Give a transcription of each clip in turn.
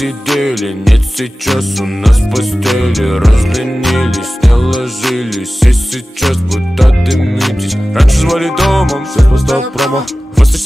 сидели Нет, сейчас у нас постели. Разленились, не ложились И сейчас будто дымитесь Раньше звали домом, сейчас постав промо.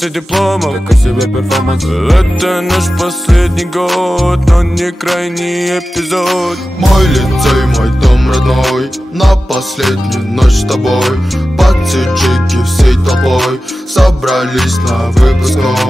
Диплома, как о себе перформанс. Это наш последний год, но не крайний эпизод. Мой лицей, мой дом родной На последнюю ночь с тобой. Пацифики всей толпой Собрались на выпускной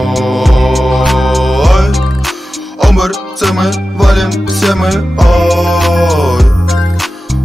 ОМРЦ мы валим все мы, ой.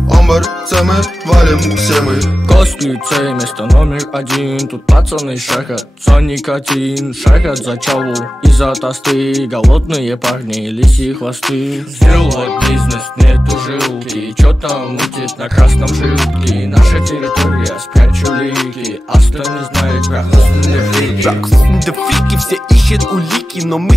ОМРЦ мы валим все мы Костюцей, место номер один. Тут пацаны шахат за никотин Шахат за чалу и за тосты Голодные парни, лиси хвосты Сделать бизнес, нету жилки Чё там мутит на красном жилке Наша территория, спрячу лики Аста не знает про хостинг Так, да фрики все ищут улики Но мы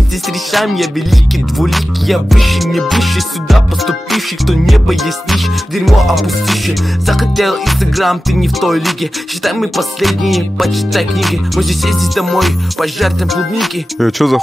здесь решаем, я великий двуликий Я выше, не выше сюда поступивший Кто небо есть нищ, дерьмо опустивший. Захотел инстаграм, ты не в той лиге. Считай мы последние, почитай книги. Мы здесь ездить домой, пожертвуем клубники Э, чё за.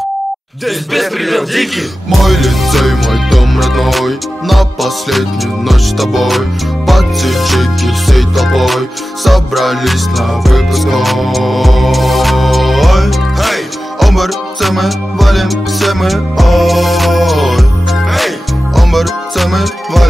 Здесь беспредел дикий. Мой лицей, мой дом родной. На последнюю ночь с тобой. Пацифики всей толпой. Собрались на выпускной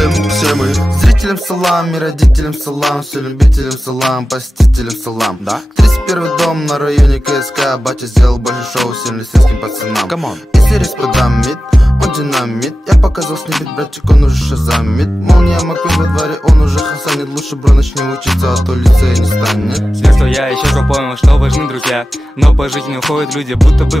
валим все мы. Зрителям салам и родителям салам Все любителям салам, посетителям салам. Да? 31 дом на районе КСК Батя сделал больше шоу всем лицейским пацанам. Come on Если рис подамит, он динамит. Я показал снимет, братчик, он уже шазамит. Молния Маквин во дворе, он уже хасанит. Лучше бро начни учиться, а то лицея не станет. С детства я еще запомнил, что важны друзья. Но по жизни уходят люди, будто бы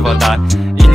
вода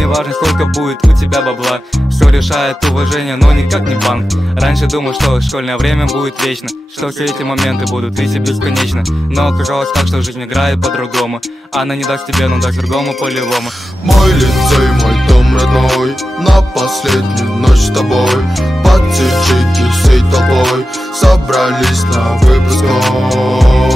не важно, сколько будет у тебя бабла. Все решает уважение, но никак не банк. Раньше думал, что школьное время будет вечно Что все эти моменты будут идти бесконечно. Но оказалось так, что жизнь играет по-другому. Она не даст тебе, но даст другому полевому Мой лицей, мой дом родной На последнюю ночь с тобой. Пацифики всей толпой Собрались на выпускной.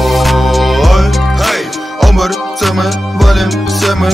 ОМРЦ мы валим все мы,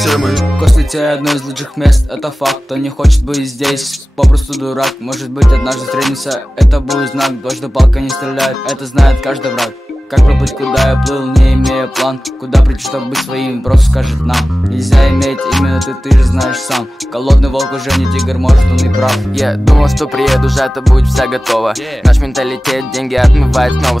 мы Кослите одно из лучших мест, это факт. Кто не хочет быть здесь, попросту дурак. Может быть однажды встретимся, это будет знак. Дождь да палка не стреляет, это знает каждый враг как проплыть, куда я плыл, не имея план? Куда прийти, чтобы быть своим, просто скажет нам. Нельзя иметь именно ты, ты же знаешь сам. Голодный волк уже не тигр, может он и прав. Я думал, что приеду, сжато будет вся готова. Наш менталитет деньги отмывает снова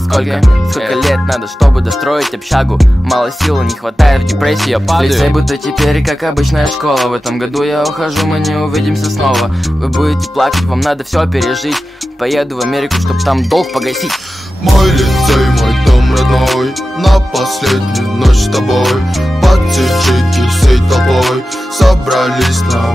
Сколько, сколько? Лет надо, чтобы достроить общагу? Мало сил, не хватает, в депрессии я падаю. Лицей будто теперь, как обычная школа. В этом году я ухожу, мы не увидимся снова. Вы будете плакать, вам надо все пережить. Поеду в Америку, чтоб там долг погасить Мой лицей, мой дом родной На последнюю ночь с тобой. Пацифики всей толпой Собрались на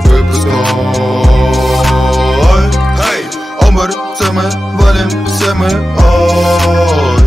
выпускной. ОМРЦ мы валим все мы, ой.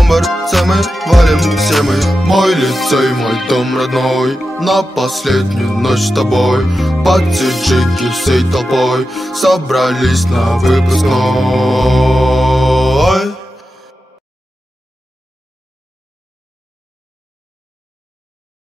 ОМРЦ мы валим все мы Мой лицей, мой дом родной На последнюю ночь с тобой. Пацифики всей толпой Собрались на выпускной